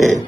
Eh.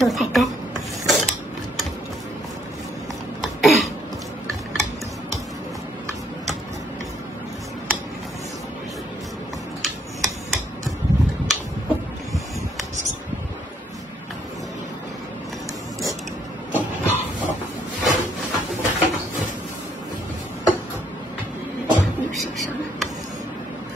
豆菜干。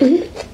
Mm-hmm.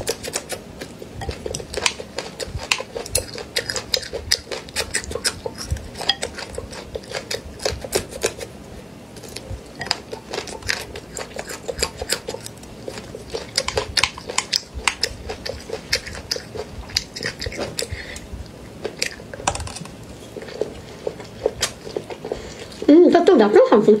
这豆角真好吃。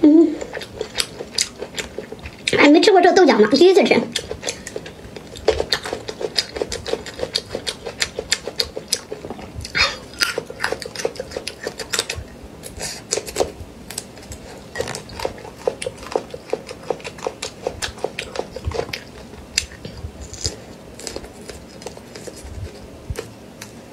嗯，还没吃过这豆角吗，第一次吃。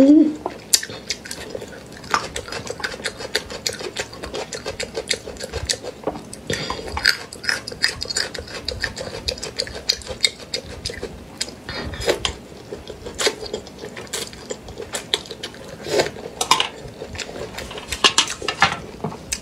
嗯，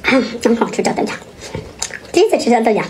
真好吃这豆芽，第一次吃这豆芽，